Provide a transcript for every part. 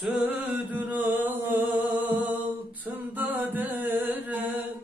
Söğüdün altında dere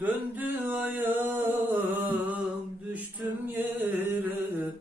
Döndü ayağım düştüm yere.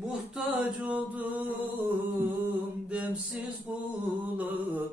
Muhtaç oldum demsiz kula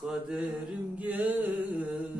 Kaderim gelmezse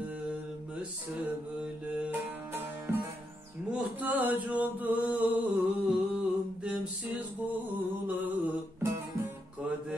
böyle. Muhtaç oldum demsiz kula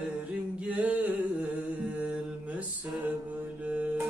Kaderim gelmezse böyle.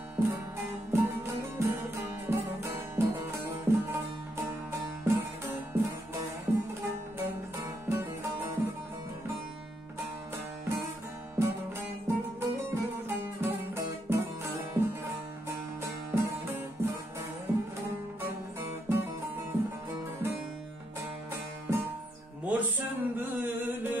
Mor sümbülü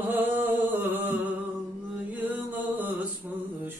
halıyım asmış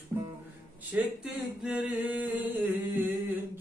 Çektiklerim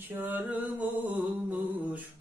karım olmuş.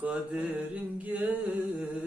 Kaderim gelmezse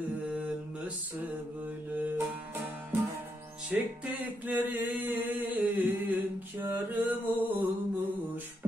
böyle. Çektiklerim karım olmuş.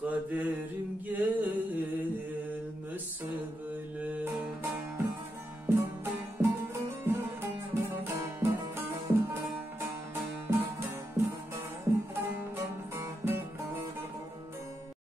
Kaderim gelmezse